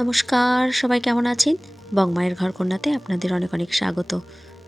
নমস্কার, সবাই কেমন আছেন? বংমায়ের ঘর কন্যাতে আপনাদের অনেক অনেক স্বাগত।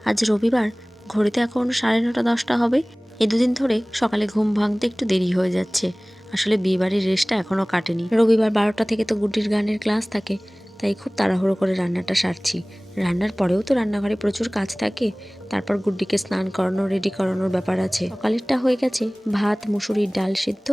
আজ রবিবার, ঘড়িতে এখন সাড়ে নটা দশটা হবে। এই দুদিন ধরে সকালে ঘুম ভাঙতে একটু দেরি হয়ে যাচ্ছে। আসলে বিয়েবাড়ির রেস্টটা এখনও কাটেনি। রবিবার বারোটা থেকে তো গুড্ডির গানের ক্লাস থাকে, তাই খুব তাড়াহুড়ো করে রান্নাটা সারছি। রান্নার পরেও তো রান্নাঘরে প্রচুর কাজ থাকে, তারপর গুড্ডিকে স্নান করানো, রেডি করানোর ব্যাপার আছে। সকালেরটা হয়ে গেছে, ভাত, মুসুরির ডাল সেদ্ধ,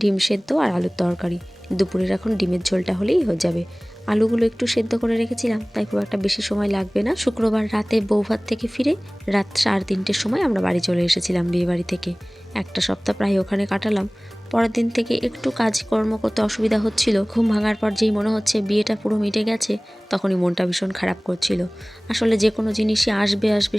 ডিম সেদ্ধ আর আলুর তরকারি। দুপুরের এখন ডিমের ঝোলটা হলেই হয়ে যাবে। আলুগুলো একটু সেদ্ধ করে রেখেছিলাম, তাই খুব একটা বেশি সময় লাগবে না। শুক্রবার রাতে বৌভাত থেকে ফিরে রাত সাড়ে তিনটের সময় আমরা বাড়ি চলে এসেছিলাম বিয়ে বাড়ি থেকে। একটা সপ্তাহ প্রায় ওখানে কাটালাম। পরের দিন থেকে একটু কাজকর্ম করতে অসুবিধা হচ্ছিল। ঘুম ভাঙার পর যেই মনে হচ্ছে বিয়েটা পুরো মিটে গেছে, তখনই মনটা ভীষণ খারাপ করছিল। আসলে যে কোনো জিনিসই আসবে আসবে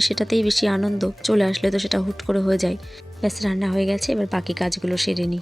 সেটাতেই বেশি আনন্দ। চলে আসলে তো সেটা হুট করে হয়ে যায়। ব্যাস, রান্না হয়ে গেছে, এবার বাকি কাজগুলো সেরে নিই।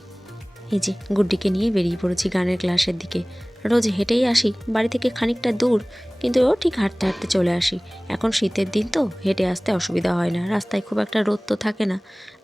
এই যে, গুড্ডিকে নিয়ে বেরিয়ে পড়েছি গানের ক্লাসের দিকে। রোজ হেঁটেই আসি, বাড়ি থেকে খানিকটা দূর, কিন্তু ও ঠিক হাঁটতে হাঁটতে চলে আসি। এখন শীতের দিন তো, হেঁটে আসতে অসুবিধা হয় না, রাস্তায় খুব একটা রোদ তো থাকে না,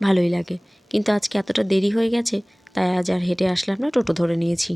ভালোই লাগে। কিন্তু আজকে এতটা দেরি হয়ে গেছে, তাই আজ আর হেঁটে আসলাম না, টোটো ধরে নিয়েছি।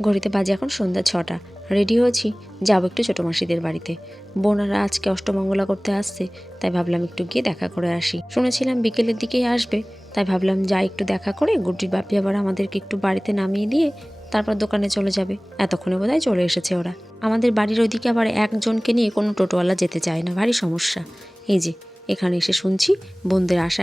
ঘড়িতে বাজে এখন সন্ধ্যা ছটা, রেডি হয়েছি, যাব একটু ছোটো মাসিদের বাড়িতে। বোনারা আজকে অষ্টমঙ্গলা করতে আসছে, তাই ভাবলাম একটু গিয়ে দেখা করে আসি। শুনেছিলাম বিকেলের দিকেই আসবে, তাই ভাবলাম যাই একটু দেখা করে, গুড্ডির বাপি আবার আমাদেরকে একটু বাড়িতে নামিয়ে দিয়ে তারপর দোকানে চলে যাবে। এতক্ষণে বোধহয় চলে এসেছে ওরা। আমাদের বাড়ির ওইদিকে আবার একজনকে নিয়ে কোনো টোটোওয়ালা যেতে চায় না। ভারী সমস্যা। এই যে, এখানে এসে শুনছি, বোনদের আসা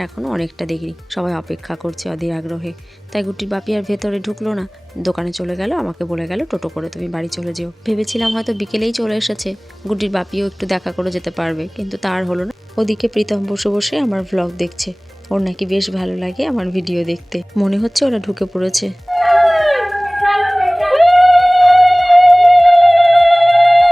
এখনও অনেকটা দেরি সবাই অপেক্ষা করছে অধীর আগ্রহে। তাই গুটির বাপি আর ভেতরে ঢুকলো না। দোকানে চলে গেল, আমাকে বলে গেল, টোটো করে তুমি বাড়ি চলে যেও। ভেবেছিলাম হয়তো বিকেলেই চলে এসেছে। গুটির বাপিও একটু দেখা করে যেতে পারবে, কিন্তু তার হলো না। ওদিকে প্রীতম বসে বসে আমার ভ্লগ দেখছে। ওর নাকি বেশ ভালো লাগে আমার ভিডিও দেখতে। মনে হচ্ছে ওরা ঢুকে পড়েছে।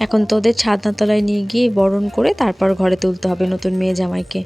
এখন তোদের ছাদনাতলায় নিয়ে গিয়ে বরণ করে তারপর ঘরে তুলতে হবে নতুন মেয়ে জামাইকে।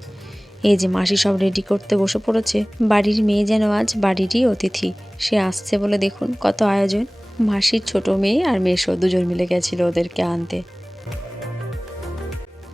এই যে মাসি সব রেডি করতে বসে পড়েছে, বাড়ির মেয়ে যেন আজ বাড়িরই অতিথি। সে আসছে বলে দেখুন কত আয়োজন। মাসির ছোট মেয়ে আর মেশো দুজন মিলে গেছিল ওদেরকে আনতে।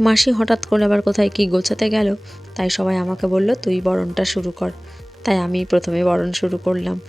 মাসি হঠাৎ করে আবার কোথায় কি গোছাতে গেল, তাই সবাই আমাকে বলল, তুই বরণটা শুরু কর। তাই আমি প্রথমে বরণ শুরু করলাম।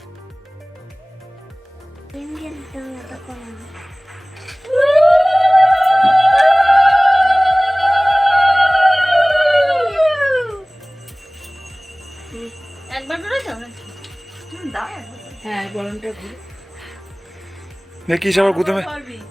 দেখি সবার প্রথমে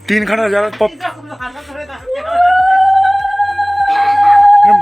তিনখানা যারা পপ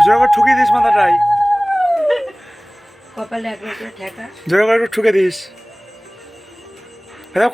জোরে করে ঠুকিয়ে দিস মাথাটাই ঠেকা। জোরে করে একটু ঠুকে দিস।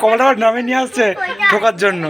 কপালটা আবার নামে নিয়ে আসছে ঠোকার জন্য।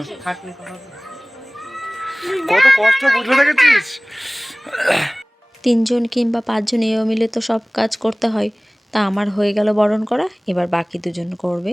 কত কষ্ট বুঝলে দেখেছিস? তিনজন কিংবা পাঁচজন এও মিলে তো সব কাজ করতে হয়। তা আমার হয়ে গেল বরণ করা এবার বাকি দুজন করবে।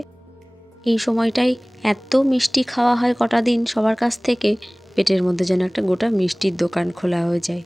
এই সময়টাই এত মিষ্টি খাওয়া হয় কটা দিন সবার কাছ থেকে, পেটের মধ্যে যেন একটা গোটা মিষ্টির দোকান খোলা হয়ে যায়।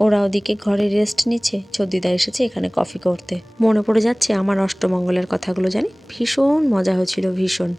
ওরা ওদিকে ঘরে রেস্ট নিচ্ছে। ছদ্দিদা এসেছে এখানে কফি করতে। মনে পড়ে যাচ্ছে আমার অষ্টমঙ্গলের কথাগুলো জানি। ভীষণ মজা হয়েছিল ভীষণ।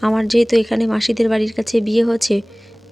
আমার যেহেতু এখানে মাসিদের বাড়ির কাছে বিয়ে হয়েছে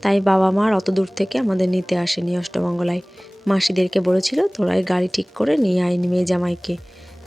তাই বাবা মার অত দূর থেকে আমাদের নিতে আসেনি অষ্টমঙ্গলায়। মাসিদেরকে বলেছিল, তোরাই গাড়ি ঠিক করে নিয়ে আইনি মেয়ে জামাইকে।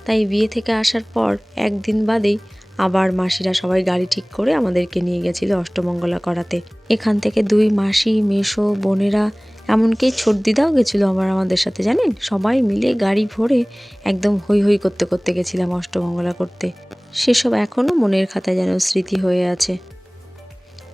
তাই বিয়ে থেকে আসার পর একদিন বাদেই আবার মাসিরা সবাই গাড়ি ঠিক করে আমাদেরকে নিয়ে গেছিল অষ্টমঙ্গলা করাতে। এখান থেকে দুই মাসি মেশো বোনেরা, এমনকি দিদাও গেছিল আমার আমাদের সাথে, জানেন? সবাই মিলে গাড়ি ভরে একদম হই হই করতে করতে গেছিলাম অষ্টমঙ্গলা করতে। সেসব এখনও মনের খাতায় যেন স্মৃতি হয়ে আছে।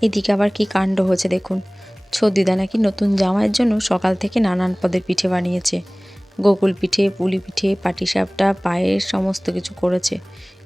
এদিকে আবার কি কাণ্ড হয়েছে দেখুন। ছদিদা নাকি নতুন জামাইয়ের জন্য সকাল থেকে নানান পদের পিঠে বানিয়েছে। গোকুল পিঠে, পুলি পিঠে, পাটিসাপটা পায়ের সমস্ত কিছু করেছে।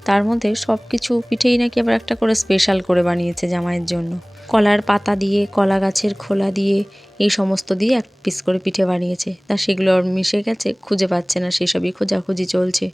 তার মধ্যে সব কিছু পিঠেই নাকি আবার একটা করে স্পেশাল করে বানিয়েছে জামাইয়ের জন্য। কলার পাতা দিয়ে, কলা গাছের খোলা দিয়ে, এই সমস্ত দিয়ে এক পিস করে পিঠে বানিয়েছে। তা সেগুলো ওর মিশে গেছে, খুঁজে পাচ্ছে না, সেসবই খোঁজাখুঁজি চলছে।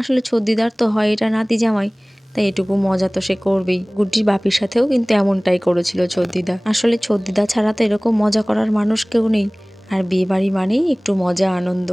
আসলে ছদ্দিদার তো হয় এটা নাতি জামাই, তাই এটুকু মজা তো সে করবেই। গুড্ডির বাপির সাথেও কিন্তু এমনটাই করেছিল ছদ্দিদা আসলে ছদ্দিদা ছাড়া তো এরকম মজা করার মানুষ কেউ নেই, আর বিয়ে বাড়ি মানেই একটু মজা, আনন্দ।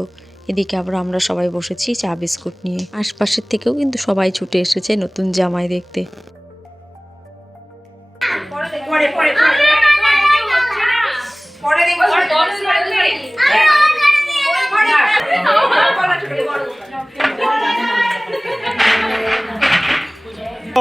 এদিকে আবার আমরা সবাই বসেছি চা বিস্কুট নিয়ে। আশপাশের থেকেও কিন্তু সবাই ছুটে এসেছে নতুন জামাই দেখতে। পরে পরে পরে দেখব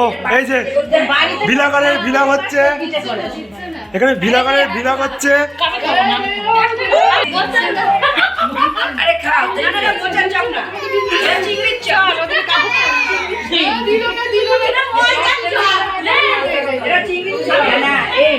ও এই যে ভিলা করে ভিলা হচ্ছে। এখানে ভিলা করে ভিলা হচ্ছে।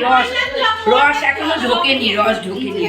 রস। রস এখনও ঢোকেনি রস ঢোকেনি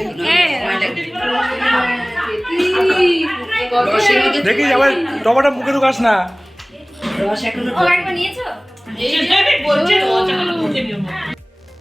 দেখি আবার টমাটো মুখে ঢুকাস না। রস এখনও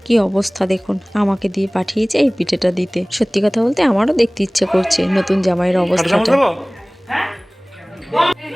কি অবস্থা দেখুন আমাকে দিয়ে পাঠিয়েছে এই পিঠেটা দিতে। সত্যি কথা বলতে আমারও দেখতে ইচ্ছে করছে নতুন জামাইয়ের অবস্থাটা।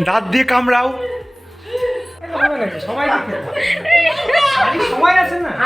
দাঁত দিয়ে কামড়াও।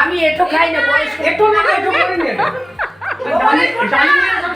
আমি খাই না একটু না একটু করে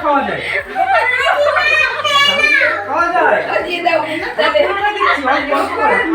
খাওয়া যায়? খাওয়া যায়? দাও।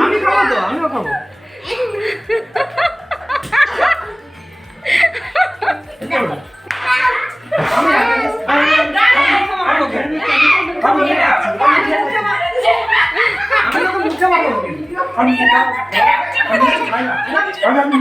আমি আমিও খাব। আমি আমি আমি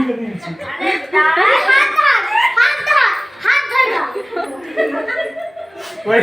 হয়ে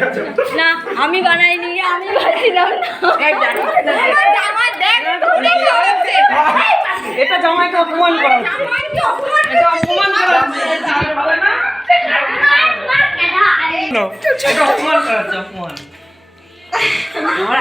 না। আমি বানাইনি আমি বানাইলাম না এটা জামাইকে অপমান করা এটা অপমান করা এটা অপমান করা অপমান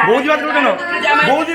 বৌদি বাদ কেন? বৌদি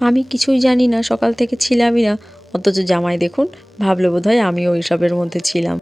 আমি কিছুই জানি না, সকাল থেকে ছিলামই না। অথচ জামাই দেখুন, ভাবলো বোধ হয় আমিও ওইসবের মধ্যে ছিলাম।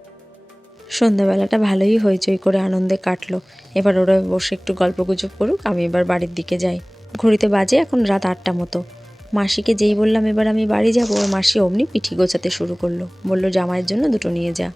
সন্ধ্যাবেলাটা ভালোই হইচই করে আনন্দে কাটলো। এবার ওরা বসে একটু গল্প গুজব করুক, আমি এবার বাড়ির দিকে যাই। ঘড়িতে বাজে এখন রাত আটটা মতো। মাসিকে যেই বললাম এবার আমি বাড়ি যাব ওর মাসি অমনি পিঠি গোছাতে শুরু করল। বলল, জামাইয়ের জন্য দুটো নিয়ে যা।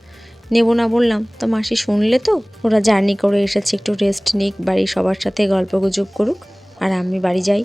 নেব না বললাম। তো মাসি শুনলে তো? ওরা জার্নি করে এসেছে, একটু রেস্ট নিক, বাড়ির সবার সাথে গল্প গুজব করুক, আর আমি বাড়ি যাই।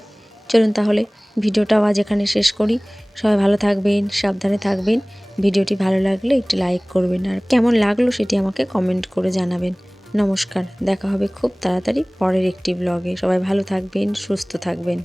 চলুন তাহলে, ভিডিওটাও আজ এখানে শেষ করি। সবাই ভালো থাকবেন, সাবধানে থাকবেন। ভিডিওটি ভালো লাগলে একটু লাইক করবেন, আর কেমন লাগল সেটি আমাকে কমেন্ট করে জানাবেন। নমস্কার, দেখা হবে খুব তাড়াতাড়ি পরের একটি ব্লগে সবাই ভালো থাকবেন, সুস্থ থাকবেন।